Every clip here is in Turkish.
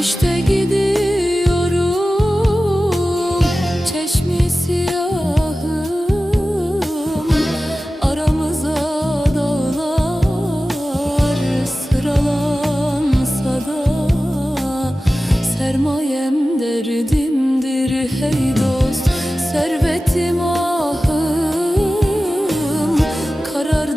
İşte gidiyorum çeşmi siyahım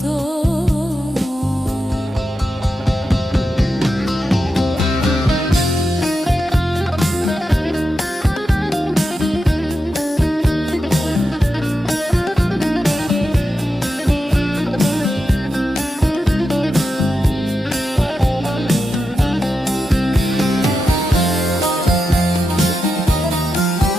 todo.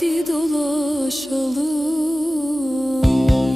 Haydi dolaşalım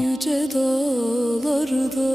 yüce dağlarda.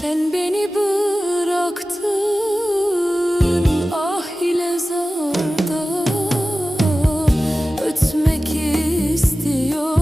Sen beni bıraktın ah ile zarda. Ötmek istiyorum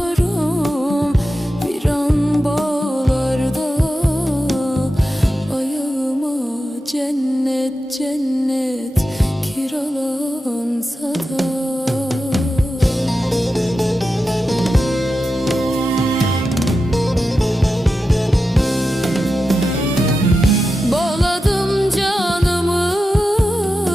bir an bağlarda. Ayağıma cennet cennet kiralansa da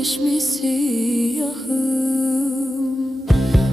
gidiyorum çeşmi siyahım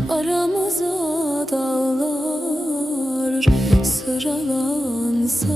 Aramıza dağlar sıralansa